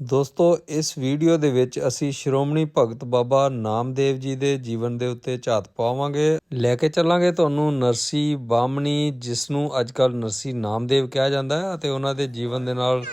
ਦੋਸਤੋ, ਇਸ ਵੀਡੀਓ ਦੇ ਵਿੱਚ ਅਸੀਂ ਸ਼੍ਰੋਮਣੀ ਭਗਤ ਬਾਬਾ ਨਾਮਦੇਵ ਜੀ ਦੇ ਜੀਵਨ ਦੇ ਉੱਤੇ ਝਾਤ ਪਾਵਾਂਗੇ। ਲੈ ਕੇ ਚੱਲਾਂਗੇ ਤੁਹਾਨੂੰ ਨਰਸੀ ਬਾਮਣੀ ਜਿਸ ਨੂੰ ਅੱਜਕੱਲ ਨਰਸੀ ਨਾਮਦੇਵ ਕਿਹਾ ਜਾਂਦਾ ਹੈ ਅਤੇ ਉਹਨਾਂ ਦੇ ਜੀਵਨ ਦੇ ਨਾਲ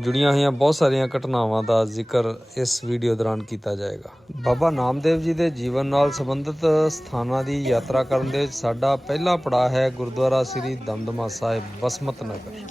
ਜੁੜੀਆਂ ਹੋਈਆਂ ਬਹੁਤ ਸਾਰੀਆਂ ਘਟਨਾਵਾਂ ਦਾ ਜ਼ਿਕਰ ਇਸ ਵੀਡੀਓ ਦੌਰਾਨ ਕੀਤਾ ਜਾਏਗਾ। ਬਾਬਾ ਨਾਮਦੇਵ ਜੀ ਦੇ ਜੀਵਨ ਨਾਲ ਸੰਬੰਧਿਤ ਸਥਾਨਾਂ ਦੀ ਯਾਤਰਾ ਕਰਨ ਦੇ ਸਾਡਾ ਪਹਿਲਾ ਪੜਾਅ ਹੈ ਗੁਰਦੁਆਰਾ ਸ੍ਰੀ ਦਮਦਮਾ ਸਾਹਿਬ ਬਸਮਤ ਨਗਰ।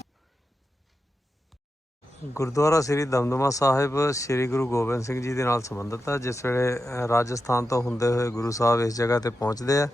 ਗੁਰਦੁਆਰਾ ਸ੍ਰੀ ਦਮਦਮਾ ਸਾਹਿਬ, ਸ੍ਰੀ ਗੁਰੂ ਗੋਬਿੰਦ ਸਿੰਘ ਜੀ ਦੇ ਨਾਲ ਸੰਬੰਧਿਤ ਹੈ ਜਿਸ ਵੇਲੇ ਰਾਜਸਥਾਨ ਤੋਂ ਹੁੰਦੇ ਹੋਏ ਗੁਰੂ ਸਾਹਿਬ ਇਸ ਜਗ੍ਹਾ ਤੇ ਪਹੁੰਚਦੇ ਆ।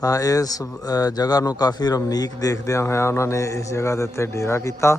ਤਾਂ ਇਸ ਜਗ੍ਹਾ ਨੂੰ ਕਾਫੀ ਰਮਨੀਕ ਦੇਖਦਿਆਂ ਹੋਇਆਂ ਉਹਨਾਂ ਨੇ ਇਸ ਜਗ੍ਹਾ ਦੇ ਉੱਤੇ ਡੇਰਾ ਕੀਤਾ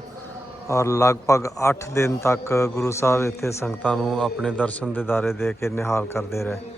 ਔਰ ਲਗਭਗ 8 ਦਿਨ ਤੱਕ ਗੁਰੂ ਸਾਹਿਬ ਇੱਥੇ ਸੰਗਤਾਂ ਨੂੰ ਆਪਣੇ ਦਰਸ਼ਨ ਦਿਦਾਰੇ ਦੇ ਕੇ ਨਿਹਾਲ ਕਰਦੇ ਰਹੇ।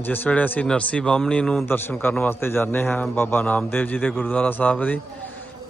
ਜਿਸ ਵੇਲੇ ਅਸੀਂ ਨਰਸੀ ਬਾਹਮਣੀ ਨੂੰ ਦਰਸ਼ਨ ਕਰਨ ਵਾਸਤੇ ਜਾਂਦੇ ਹਾਂ, ਬਾਬਾ ਨਾਮਦੇਵ ਜੀ ਦੇ ਗੁਰਦੁਆਰਾ ਸਾਹਿਬ ਦੀ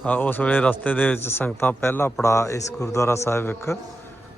ਉਸ ਵੇਲੇ ਰਸਤੇ ਦੇ ਵਿੱਚ ਸੰਗਤਾਂ ਪਹਿਲਾ ਪੜਾ ਇਸ ਗੁਰਦੁਆਰਾ ਸਾਹਿਬ ਵਿਖ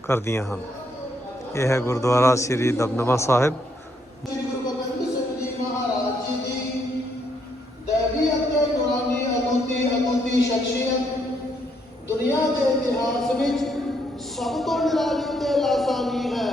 ਕਰਦੀਆਂ ਹਨ। ਇਹ ਹੈ ਗੁਰਦੁਆਰਾ ਸ੍ਰੀ ਦਮਦਮਾ ਸਾਹਿਬ। ਦੁਨੀਆ ਦੇ ਇਤਿਹਾਸ ਵਿੱਚ ਸਭ ਤੋਂ ਨਿਰਾਲੀ ਤੇ ਲਾਸਾਨੀ ਹੈ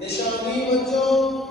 ਨਿਸ਼ਾਨੀ ਵਜੋਂ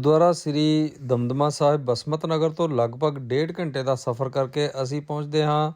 ਗੁਰਦੁਆਰਾ ਸ੍ਰੀ ਦਮਦਮਾ ਸਾਹਿਬ ਬਸਮਤ ਨਗਰ ਤੋਂ ਲਗਭਗ ਡੇਢ ਘੰਟੇ ਦਾ ਸਫ਼ਰ ਕਰਕੇ ਅਸੀਂ ਪਹੁੰਚਦੇ ਹਾਂ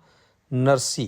ਨਰਸੀ।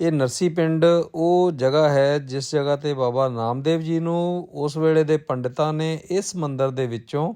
ਇਹ ਨਰਸੀ ਪਿੰਡ ਉਹ ਜਗ੍ਹਾ ਹੈ ਜਿਸ ਜਗ੍ਹਾ ਤੇ ਬਾਬਾ ਨਾਮਦੇਵ ਜੀ ਨੂੰ ਉਸ ਵੇਲੇ ਦੇ ਪੰਡਿਤਾਂ ਨੇ ਇਸ ਮੰਦਿਰ ਦੇ ਵਿੱਚੋਂ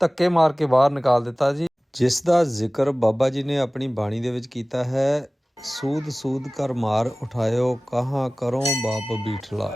ਧੱਕੇ ਮਾਰ ਕੇ ਬਾਹਰ ਨਿਕਾਲ ਦਿੱਤਾ ਜੀ। ਜਿਸ ਦਾ ਜ਼ਿਕਰ ਬਾਬਾ ਜੀ ਨੇ ਆਪਣੀ ਬਾਣੀ ਦੇ ਵਿੱਚ ਕੀਤਾ ਹੈ ਸੂਦ ਸੂਦ ਕਰ ਮਾਰ ਉਠਾਇਓ, ਕਹਾਂ ਕਰੋ ਬਾਪ ਬੀਠਲਾ?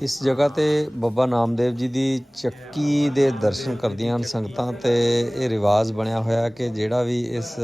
ਇਸ ਜਗ੍ਹਾ ਤੇ ਬਾਬਾ ਨਾਮਦੇਵ ਜੀ ਦੀ ਚੱਕੀ ਦੇ ਦਰਸ਼ਨ ਕਰਦੀਆਂ ਹਨ ਸੰਗਤਾਂ ਤੇ ਇਹ ਰਿਵਾਜ ਬਣਿਆ ਹੋਇਆ ਕਿ ਜਿਹੜਾ ਵੀ ਇਸ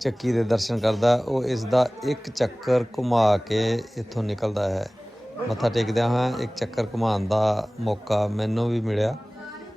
ਚੱਕੀ ਦੇ ਦਰਸ਼ਨ ਕਰਦਾ, ਉਹ ਇਸ ਦਾ ਇੱਕ ਚੱਕਰ ਘੁਮਾ ਕੇ ਇੱਥੋਂ ਨਿਕਲਦਾ ਹੈ। ਮੱਥਾ ਟੇਕਦਿਆਂ ਹਾਂ ਇੱਕ ਚੱਕਰ ਘੁਮਾਉਣ ਦਾ ਮੌਕਾ ਮੈਨੂੰ ਵੀ ਮਿਲਿਆ।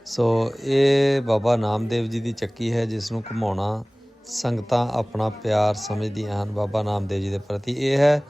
ਸੋ ਇਹ ਬਾਬਾ ਨਾਮਦੇਵ ਜੀ ਦੀ ਚੱਕੀ ਹੈ, ਜਿਸ ਨੂੰ ਘੁਮਾਉਣਾ ਸੰਗਤਾਂ ਆਪਣਾ ਪਿਆਰ ਸਮਝਦੀਆਂ ਹਨ। ਬਾਬਾ ਨਾਮਦੇਵ ਜੀ ਦੇ ਪ੍ਰਤੀ ਇਹ ਹੈ,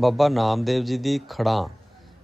ਬਾਬਾ ਨਾਮਦੇਵ ਜੀ ਦੀ ਖੜਾਂ।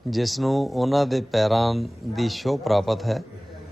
ਜਿਸ ਨੂੰ ਉਹਨਾਂ ਦੇ ਪੈਰਾਂ ਦੀ ਸ਼ੋਅ ਪ੍ਰਾਪਤ ਹੈ,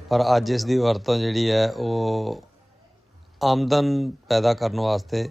ਪਰ ਅੱਜ ਇਸ ਦੀ ਵਰਤੋਂ ਜਿਹੜੀ ਹੈ, ਉਹ ਆਮਦਨ ਪੈਦਾ ਕਰਨ ਵਾਸਤੇ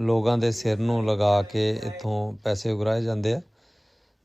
ਲੋਕਾਂ ਦੇ ਸਿਰ ਨੂੰ ਲਗਾ ਕੇ ਇੱਥੋਂ ਪੈਸੇ ਉਗਰਾਏ ਜਾਂਦੇ ਆ।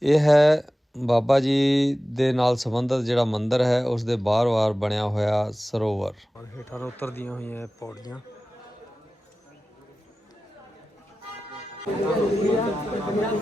ਇਹ ਹੈ ਬਾਬਾ ਜੀ ਦੇ ਨਾਲ ਸੰਬੰਧਿਤ ਜਿਹੜਾ ਮੰਦਿਰ ਹੈ, ਉਸ ਦੇ ਬਾਹਰ-ਬਾਹਰ ਬਣਿਆ ਹੋਇਆ ਸਰੋਵਰ। ਹੇਠਾਂ ਨੂੰ ਉਤਰਦੀਆਂ ਹੋਈਆਂ ਪੌੜੀਆਂ।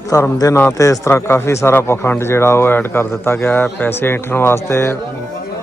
ਧਰਮ ਦੇ ਨਾਂ ਤੇ ਇਸ ਤਰ੍ਹਾਂ ਕਾਫੀ ਸਾਰਾ ਪਖੰਡ ਜਿਹੜਾ ਉਹ ਐਡ ਕਰ ਦਿੱਤਾ ਗਿਆ ਹੈ। ਪੈਸੇ ਏਠਣ ਵਾਸਤੇ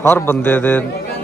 ਹਰ ਬੰਦੇ ਦੇ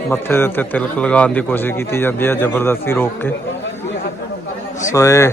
ਮੱਥੇ ਦੇ ਉੱਤੇ ਤਿਲਕ ਲਗਾਉਣ ਦੀ ਕੋਸ਼ਿਸ਼ ਕੀਤੀ ਜਾਂਦੀ ਹੈ, ਜ਼ਬਰਦਸਤੀ ਰੋਕ ਕੇ। ਸੋ ਇਹ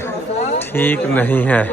ਠੀਕ ਨਹੀਂ ਹੈ।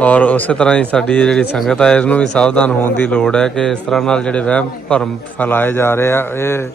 ਔਰ ਉਸੇ ਤਰ੍ਹਾਂ ਹੀ ਸਾਡੀ ਜਿਹੜੀ ਸੰਗਤ ਹੈ ਇਸ ਨੂੰ ਵੀ ਸਾਵਧਾਨ ਹੋਣ ਦੀ ਲੋੜ ਹੈ ਕਿ ਇਸ ਤਰ੍ਹਾਂ ਨਾਲ ਜਿਹੜੇ ਵਹਿਮ ਭਰਮ ਫੈਲਾਏ ਜਾ ਰਹੇ ਆ, ਇਹ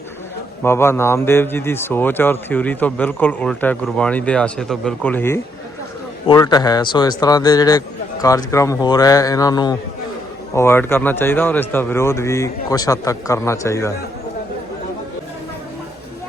ਬਾਬਾ ਨਾਮਦੇਵ ਜੀ ਦੀ ਸੋਚ ਔਰ ਥਿਊਰੀ ਤੋਂ ਬਿਲਕੁਲ ਉਲਟ ਹੈ, ਗੁਰਬਾਣੀ ਦੇ ਆਸ਼ੇ ਤੋਂ ਬਿਲਕੁਲ ਹੀ ਉਲਟ ਹੈ। ਸੋ ਇਸ ਤਰ੍ਹਾਂ ਦੇ ਜਿਹੜੇ ਕਾਰਜਕ੍ਰਮ ਹੋ ਰਹੇ, ਇਹਨਾਂ ਨੂੰ ਅਵੋਇਡ ਕਰਨਾ ਚਾਹੀਦਾ ਔਰ ਇਸ ਦਾ ਵਿਰੋਧ ਵੀ ਕੁਝ ਹੱਦ ਤੱਕ ਕਰਨਾ ਚਾਹੀਦਾ ਹੈ।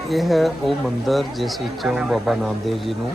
ਇਹ ਹੈ ਉਹ ਮੰਦਿਰ ਜਿਸ ਵਿੱਚੋਂ ਬਾਬਾ ਨਾਮਦੇਵ ਜੀ ਨੂੰ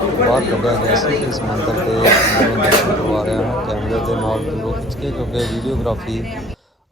ਬਾਹਰ ਕੱਢਿਆ ਗਿਆ ਸੀ। ਇਸ ਮੰਦਿਰ ਦੇ ਦਰਸ਼ਨ ਕਰਵਾ ਰਿਹਾ ਹਾਂ। ਕੈਮਰੇ ਦੇ ਨਾਲ ਦੂਰੋਂ ਖਿੱਚ ਕੇ ਕਿਉਂਕਿ ਵੀਡੀਓਗ੍ਰਾਫੀ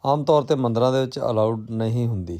ਆਮ ਤੌਰ ਤੇ ਮੰਦਰਾਂ ਦੇ ਵਿੱਚ ਅਲਾਉਡ ਨਹੀਂ ਹੁੰਦੀ।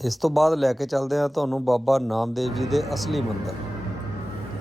ਇਸ ਤੋਂ ਬਾਅਦ ਲੈ ਕੇ ਚੱਲਦੇ ਹਾਂ ਤੁਹਾਨੂੰ ਬਾਬਾ ਨਾਮਦੇਵ ਜੀ ਦੇ ਅਸਲੀ ਮੰਦਿਰ।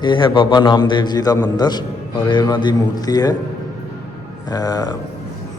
ਇਹ ਹੈ ਬਾਬਾ ਨਾਮਦੇਵ ਜੀ ਦਾ ਮੰਦਿਰ ਔਰ ਇਹ ਉਹਨਾਂ ਦੀ ਮੂਰਤੀ ਹੈ।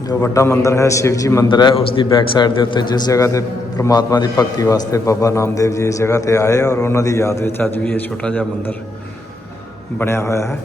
ਜੋ ਵੱਡਾ ਮੰਦਿਰ ਹੈ, ਸ਼ਿਵ ਜੀ ਮੰਦਿਰ ਹੈ, ਉਸ ਦੀ ਬੈਕ ਸਾਈਡ ਦੇ ਉੱਤੇ ਜਿਸ ਜਗ੍ਹਾ ਤੇ ਪ੍ਰਮਾਤਮਾ ਦੀ ਭਗਤੀ ਵਾਸਤੇ ਬਾਬਾ ਨਾਮਦੇਵ ਜੀ ਇਸ ਜਗ੍ਹਾ ਤੇ ਆਏ ਔਰ ਉਹਨਾਂ ਦੀ ਯਾਦ ਵਿੱਚ ਅੱਜ ਵੀ ਇਹ ਛੋਟਾ ਜਿਹਾ ਮੰਦਿਰ ਬਣਿਆ ਹੋਇਆ ਹੈ।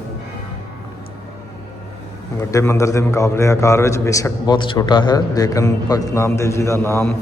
ਵੱਡੇ ਮੰਦਿਰ ਦੇ ਮੁਕਾਬਲੇ ਆਕਾਰ ਵਿੱਚ ਬੇਸ਼ੱਕ ਬਹੁਤ ਛੋਟਾ ਹੈ, ਲੇਕਿਨ ਭਗਤ ਨਾਮਦੇਵ ਜੀ ਦਾ ਨਾਮ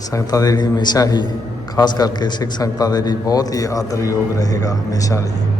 ਸੰਗਤਾਂ ਦੇ ਲਈ ਹਮੇਸ਼ਾ ਹੀ, ਖਾਸ ਕਰਕੇ ਸਿੱਖ ਸੰਗਤਾਂ ਦੇ ਲਈ ਬਹੁਤ ਹੀ ਆਦਰਯੋਗ ਰਹੇਗਾ ਹਮੇਸ਼ਾ ਲਈ।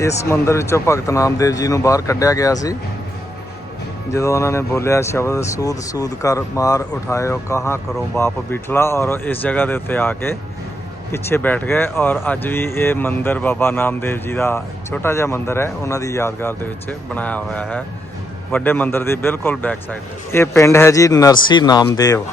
ਇਸ ਮੰਦਿਰ ਵਿੱਚੋਂ ਭਗਤ ਨਾਮਦੇਵ ਜੀ ਨੂੰ ਬਾਹਰ ਕੱਢਿਆ ਗਿਆ ਸੀ। ਜਦੋਂ ਉਹਨਾਂ ਨੇ ਬੋਲਿਆ, ਸ਼ਬਦ ਸੂਦ ਸੂਦ ਕਰ, ਮਾਰ ਉਠਾਇਓ, ਕਹਾਂ ਕਰੋ ਬਾਪ ਬਿਠਲਾ? ਔਰ ਇਸ ਜਗ੍ਹਾ ਦੇ ਉੱਤੇ ਆ ਕੇ ਪਿੱਛੇ ਬੈਠ ਗਏ ਔਰ ਅੱਜ ਵੀ ਇਹ ਮੰਦਿਰ ਬਾਬਾ ਨਾਮਦੇਵ ਜੀ ਦਾ ਛੋਟਾ ਜਿਹਾ ਮੰਦਿਰ ਹੈ। ਉਹਨਾਂ ਦੀ ਯਾਦਗਾਰ ਦੇ ਵਿੱਚ ਬਣਾਇਆ ਹੋਇਆ ਹੈ। ਵੱਡੇ ਮੰਦਿਰ ਦੀ ਬਿਲਕੁਲ ਬੈਕ ਸਾਈਡ ਤੇ। ਇਹ ਪਿੰਡ ਹੈ ਜੀ ਨਰਸੀ ਨਾਮਦੇਵ।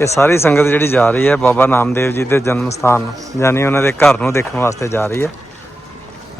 ਇਹ ਸਾਰੀ ਸੰਗਤ ਜਿਹੜੀ ਜਾ ਰਹੀ ਹੈ ਬਾਬਾ ਨਾਮਦੇਵ ਜੀ ਦੇ ਜਨਮ ਸਥਾਨ, ਯਾਨੀ ਉਹਨਾਂ ਦੇ ਘਰ ਨੂੰ ਦੇਖਣ ਵਾਸਤੇ ਜਾ ਰਹੀ ਹੈ।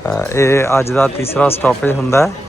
ਇਹ ਅੱਜ ਦਾ ਤੀਸਰਾ ਸਟਾਪੇਜ ਹੁੰਦਾ ਹੈ।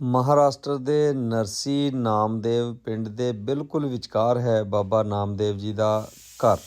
ਮਹਾਰਾਸ਼ਟਰ ਦੇ ਨਰਸੀ ਨਾਮਦੇਵ ਪਿੰਡ ਦੇ ਬਿਲਕੁਲ ਵਿਚਕਾਰ ਹੈ ਬਾਬਾ ਨਾਮਦੇਵ ਜੀ ਦਾ ਘਰ।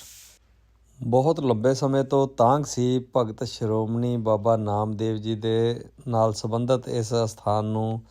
ਬਹੁਤ ਲੰਬੇ ਸਮੇਂ ਤੋਂ ਤਾਂਗ ਸੀ ਭਗਤ ਸ਼੍ਰੋਮਣੀ ਬਾਬਾ ਨਾਮਦੇਵ ਜੀ ਦੇ ਨਾਲ ਸੰਬੰਧਿਤ ਇਸ ਸਥਾਨ ਨੂੰ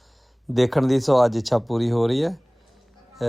ਦੇਖਣ ਦੀ ਸੋ ਅੱਜ ਇੱਛਾ ਪੂਰੀ ਹੋ ਰਹੀ ਹੈ।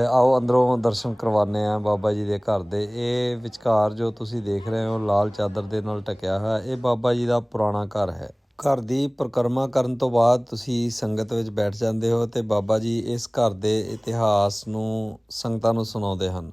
ਆਓ ਅੰਦਰੋਂ ਦਰਸ਼ਨ ਕਰਵਾਉਂਦੇ ਆ ਬਾਬਾ ਜੀ ਦੇ ਘਰ ਦੇ। ਇਹ ਵਿਚਕਾਰ ਜੋ ਤੁਸੀਂ ਦੇਖ ਰਹੇ ਹੋ ਲਾਲ ਚਾਦਰ ਦੇ ਨਾਲ ਢਕਿਆ ਹੋਇਆ, ਇਹ ਬਾਬਾ ਜੀ ਦਾ ਪੁਰਾਣਾ ਘਰ ਹੈ। ਘਰ ਦੀ ਪਰਿਕਰਮਾ ਕਰਨ ਤੋਂ ਬਾਅਦ ਤੁਸੀਂ ਸੰਗਤ ਵਿੱਚ ਬੈਠ ਜਾਂਦੇ ਹੋ ਤੇ ਬਾਬਾ ਜੀ ਇਸ ਘਰ ਦੇ ਇਤਿਹਾਸ ਨੂੰ, ਸੰਗਤਾਂ ਨੂੰ ਸੁਣਾਉਂਦੇ ਹਨ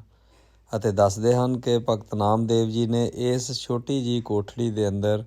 ਅਤੇ ਦੱਸਦੇ ਹਨ ਕਿ ਭਗਤ ਨਾਮਦੇਵ ਜੀ ਨੇ ਇਸ ਛੋਟੀ ਜੀ ਕੋਠੜੀ ਦੇ ਅੰਦਰ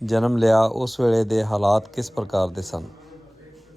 ਜਨਮ ਲਿਆ, ਉਸ ਵੇਲੇ ਦੇ ਹਾਲਾਤ ਕਿਸ ਪ੍ਰਕਾਰ ਦੇ ਸਨ?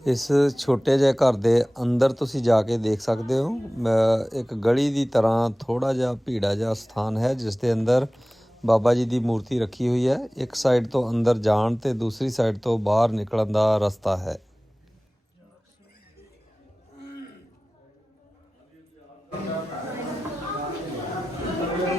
ਇਸ ਛੋਟੇ ਜਿਹੇ ਘਰ ਦੇ ਅੰਦਰ ਤੁਸੀਂ ਜਾ ਕੇ ਦੇਖ ਸਕਦੇ ਹੋ। ਇੱਕ ਗਲੀ ਦੀ ਤਰ੍ਹਾਂ ਥੋੜਾ ਜਿਹਾ ਭੀੜਾ ਜਿਹਾ ਸਥਾਨ ਹੈ, ਜਿਸ ਦੇ ਅੰਦਰ ਬਾਬਾ ਜੀ ਦੀ ਮੂਰਤੀ ਰੱਖੀ ਹੋਈ ਹੈ। ਇੱਕ ਸਾਈਡ ਤੋਂ ਅੰਦਰ ਜਾਣ ਤੇ ਦੂਸਰੀ ਸਾਈਡ ਤੋਂ ਬਾਹਰ ਨਿਕਲਣ ਦਾ ਰਸਤਾ ਹੈ।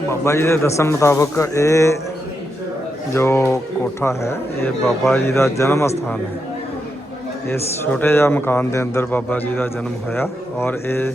ਬਾਬਾ ਜੀ ਦੇ ਦੱਸਣ ਮੁਤਾਬਕ ਇਹ ਜੋ ਕੋਠਾ ਹੈ, ਇਹ ਬਾਬਾ ਜੀ ਦਾ ਜਨਮ ਸਥਾਨ ਹੈ। ਇਸ ਛੋਟੇ ਜਿਹਾ ਮਕਾਨ ਦੇ ਅੰਦਰ ਬਾਬਾ ਜੀ ਦਾ ਜਨਮ ਹੋਇਆ ਔਰ ਇਹ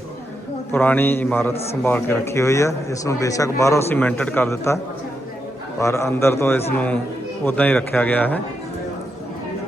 ਪੁਰਾਣੀ ਇਮਾਰਤ ਸੰਭਾਲ ਕੇ ਰੱਖੀ ਹੋਈ ਹੈ। ਇਸ ਨੂੰ ਬੇਸ਼ੱਕ ਬਾਹਰੋਂ ਸੀਮੈਂਟਡ ਕਰ ਦਿੱਤਾ। ਪਰ ਅੰਦਰ ਤੋਂ ਇਸ ਨੂੰ ਉਦਾਂ ਹੀ ਰੱਖਿਆ ਗਿਆ ਹੈ।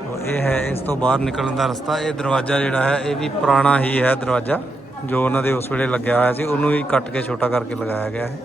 ਤੋ ਇਹ ਹੈ, ਇਸ ਤੋਂ ਬਾਹਰ ਨਿਕਲਣ ਦਾ ਰਸਤਾ। ਇਹ ਦਰਵਾਜ਼ਾ ਜਿਹੜਾ ਹੈ, ਇਹ ਵੀ ਪੁਰਾਣਾ ਹੀ ਹੈ ਦਰਵਾਜ਼ਾ, ਜੋ ਉਹਨਾਂ ਦੇ ਉਸ ਵੇਲੇ ਲੱਗਿਆ ਹੋਇਆ ਸੀ। ਉਹਨੂੰ ਹੀ ਕੱਟ ਕੇ, ਛੋਟਾ ਕਰਕੇ ਲਗਾਇਆ ਗਿਆ ਹੈ।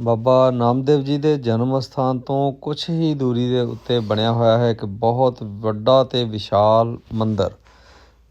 ਬਾਬਾ ਨਾਮਦੇਵ ਜੀ ਦੇ ਜਨਮ ਸਥਾਨ ਤੋਂ ਕੁਝ ਹੀ ਦੂਰੀ ਦੇ ਉੱਤੇ ਬਣਿਆ ਹੋਇਆ ਹੈ ਇੱਕ ਬਹੁਤ ਵੱਡਾ ਤੇ ਵਿਸ਼ਾਲ ਮੰਦਿਰ,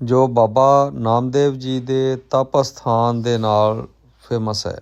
ਜੋ ਬਾਬਾ ਨਾਮਦੇਵ ਜੀ ਦੇ ਤਪ ਸਥਾਨ ਦੇ ਨਾਲ ਫੇਮਸ ਹੈ।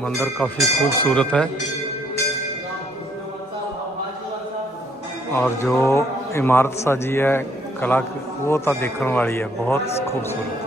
ਮੰਦਿਰ ਕਾਫੀ ਖੂਬਸੂਰਤ ਹੈ और जो इमारत सजी है कला वो तो देखने वाली है बहुत खूबसूरत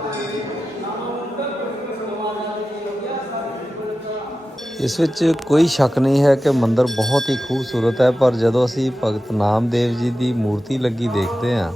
ਇਸ ਵਿੱਚ ਕੋਈ ਸ਼ੱਕ ਨਹੀਂ ਹੈ ਕਿ ਮੰਦਿਰ ਬਹੁਤ ਹੀ ਖੂਬਸੂਰਤ ਹੈ ਪਰ ਜਦੋਂ ਅਸੀਂ ਭਗਤ ਨਾਮਦੇਵ ਜੀ ਦੀ ਮੂਰਤੀ ਲੱਗੀ ਦੇਖਦੇ ਹਾਂ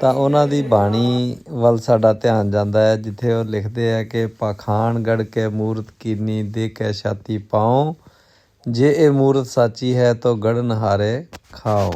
ਤਾਂ ਉਹਨਾਂ ਦੀ ਬਾਣੀ ਵੱਲ ਸਾਡਾ ਧਿਆਨ ਜਾਂਦਾ ਹੈ, ਜਿੱਥੇ ਉਹ ਲਿਖਦੇ ਆ ਕਿ ਪਾਖਾਨ ਗੜ ਕੇ ਮੂਰਤ ਕੀਨੀ ਦੇ ਕੇ ਛਾਤੀ ਪਾਉ, ਜੇ ਇਹ ਮੂਰਤ ਸਾਚੀ ਹੈ ਤਾਂ ਗੜ ਨਹਾਰੇ ਖਾਓ।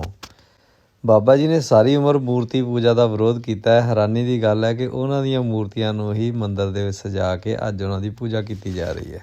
ਬਾਬਾ ਜੀ ਨੇ ਸਾਰੀ ਉਮਰ ਮੂਰਤੀ ਪੂਜਾ ਦਾ ਵਿਰੋਧ ਕੀਤਾ ਹੈ। ਹੈਰਾਨੀ ਦੀ ਗੱਲ ਹੈ ਕਿ ਉਹਨਾਂ ਦੀਆਂ ਮੂਰਤੀਆਂ ਨੂੰ ਹੀ ਮੰਦਰ ਦੇ ਵਿੱਚ ਸਜਾ ਕੇ ਅੱਜ ਉਹਨਾਂ ਦੀ ਪੂਜਾ ਕੀਤੀ ਜਾ ਰਹੀ ਹੈ।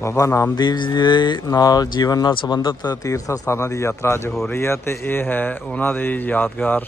ਬਾਬਾ ਨਾਮਦੇਵ ਜੀ ਦੇ ਨਾਲ ਜੀਵਨ ਨਾਲ ਸੰਬੰਧਿਤ ਤੀਰਥ ਸਥਾਨਾਂ ਦੀ ਯਾਤਰਾ ਅੱਜ ਹੋ ਰਹੀ ਹੈ ਤੇ ਇਹ ਹੈ ਉਹਨਾਂ ਦੇ ਯਾਦਗਾਰ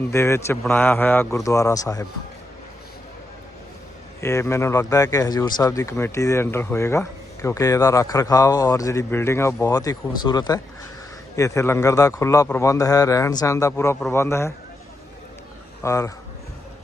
ਦੇ ਵਿੱਚ ਬਣਾਇਆ ਹੋਇਆ ਗੁਰਦੁਆਰਾ ਸਾਹਿਬ। ਇਹ ਮੈਨੂੰ ਲੱਗਦਾ ਹੈ ਕਿ ਹਜੂਰ ਸਾਹਿਬ ਦੀ ਕਮੇਟੀ ਦੇ ਅੰਡਰ ਹੋਏਗਾ, ਕਿਉਂਕਿ ਇਹਦਾ ਰੱਖ ਰਖਾਵ ਔਰ ਜਿਹੜੀ ਬਿਲਡਿੰਗ ਹੈ ਉਹ ਬਹੁਤ ਹੀ ਖੂਬਸੂਰਤ ਹੈ। ਇੱਥੇ ਲੰਗਰ ਦਾ ਖੁੱਲਾ ਪ੍ਰਬੰਧ ਹੈ, ਰਹਿਣ ਸਹਿਣ ਦਾ ਪੂਰਾ ਪ੍ਰਬੰਧ ਹੈ ਔਰ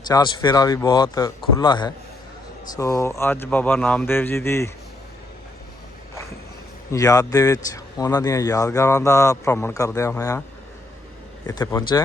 ਚਾਰ ਸਫੇਰਾ ਵੀ ਬਹੁਤ ਖੁੱਲਾ ਹੈ। ਸੋ ਅੱਜ ਬਾਬਾ ਨਾਮਦੇਵ ਜੀ ਦੀ ਯਾਦ ਦੇ ਵਿੱਚ ਉਹਨਾਂ ਦੀਆਂ ਯਾਦਗਾਰਾਂ ਦਾ ਭ੍ਰਮਣ ਕਰਦਿਆਂ ਹੋਇਆਂ ਇੱਥੇ ਪਹੁੰਚੇ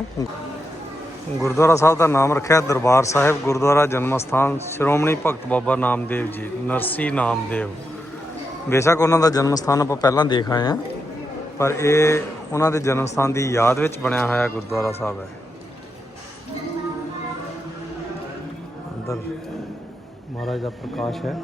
ਗੁਰਦੁਆਰਾ ਸਾਹਿਬ ਦਾ ਨਾਮ ਰੱਖਿਆ ਦਰਬਾਰ ਸਾਹਿਬ, ਗੁਰਦੁਆਰਾ ਜਨਮ ਸਥਾਨ ਸ਼੍ਰੋਮਣੀ ਭਗਤ ਬਾਬਾ ਨਾਮਦੇਵ ਜੀ, ਨਰਸੀ ਨਾਮਦੇਵ। ਬੇਸ਼ੱਕ ਉਹਨਾਂ ਦਾ ਜਨਮ ਸਥਾਨ ਆਪਾਂ ਪਹਿਲਾਂ ਦੇਖ ਆਏ ਹਾਂ, ਪਰ ਇਹ ਉਹਨਾਂ ਦੇ ਜਨਮ ਸਥਾਨ ਦੀ ਯਾਦ ਵਿੱਚ ਬਣਿਆ ਹੋਇਆ ਗੁਰਦੁਆਰਾ ਸਾਹਿਬ ਹੈ। ਅੰਦਰ ਮਹਾਰਾਜ ਦਾ ਪ੍ਰਕਾਸ਼ ਹੈ।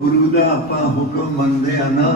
ਗੁਰੂ ਦਾ ਆਪਾਂ ਹੁਕਮ ਮੰਨਦੇ ਆ ਨਾ,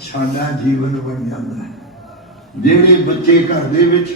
ਸਾਡਾ ਜੀਵਨ ਬਣ ਜਾਂਦਾ ਹੈ। ਜਿਹੜੇ ਬੱਚੇ ਘਰ ਦੇ ਵਿੱਚ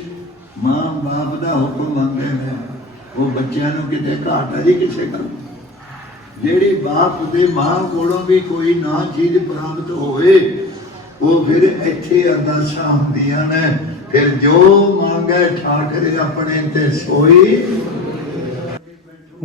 ਮਾਂ ਬਾਪ ਦਾ ਹੁਕਮ ਮੰਨਦੇ ਨੇ, ਉਹ ਬੱਚਿਆਂ ਨੂੰ ਕਿਤੇ ਘਾਟ ਹੈ ਜੀ ਕਿਸੇ ਕਰ ਜਿਹੜੀ ਬਾਪ ਦੇ ਮਾਂ ਕੋਲੋਂ ਵੀ ਕੋਈ ਨਾ ਚੀਜ਼ ਪ੍ਰਾਪਤ ਹੋਵੇ, ਉਹ ਫਿਰ ਇੱਥੇ ਅਰਦਾਸਾਂ ਹੁੰਦੀਆਂ ਨੇ। ਫਿਰ ਜੋ ਮੰਗੇ ਠਾਕਰੇ ਆਪਣੇ ਤੇ ਸੋਈ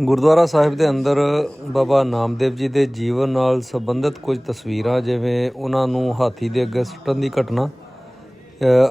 ਗੁਰਦੁਆਰਾ ਸਾਹਿਬ ਦੇ ਅੰਦਰ ਬਾਬਾ ਨਾਮਦੇਵ ਜੀ ਦੇ ਜੀਵਨ ਨਾਲ ਸੰਬੰਧਿਤ ਕੁਝ ਤਸਵੀਰਾਂ, ਜਿਵੇਂ ਉਹਨਾਂ ਨੂੰ ਹਾਥੀ ਦੇ ਅੱਗੇ ਸੁੱਟਣ ਦੀ ਘਟਨਾ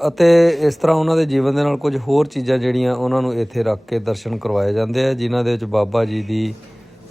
ਅਤੇ ਇਸ ਤਰ੍ਹਾਂ ਉਹਨਾਂ ਦੇ ਜੀਵਨ ਦੇ ਨਾਲ ਕੁਝ ਹੋਰ ਚੀਜ਼ਾਂ ਜਿਹੜੀਆਂ ਉਹਨਾਂ ਨੂੰ ਇੱਥੇ ਰੱਖ ਕੇ ਦਰਸ਼ਨ ਕਰਵਾਏ ਜਾਂਦੇ ਆ, ਜਿਨ੍ਹਾਂ ਦੇ ਵਿੱਚ ਬਾਬਾ ਜੀ ਦੀ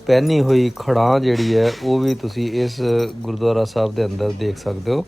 ਪਹਿਨੀ ਹੋਈ ਖੜਾਂ ਜਿਹੜੀ ਹੈ, ਉਹ ਵੀ ਤੁਸੀਂ ਇਸ ਗੁਰਦੁਆਰਾ ਸਾਹਿਬ ਦੇ ਅੰਦਰ ਦੇਖ ਸਕਦੇ ਹੋ।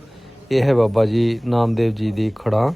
ਇਹ ਹੈ ਬਾਬਾ ਜੀ ਨਾਮਦੇਵ ਜੀ ਦੀ ਖੜਾਂ।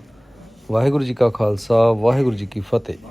ਵਾਹਿਗੁਰੂ ਜੀ ਕਾ ਖਾਲਸਾ, ਵਾਹਿਗੁਰੂ ਜੀ ਕੀ ਫਤਿਹ।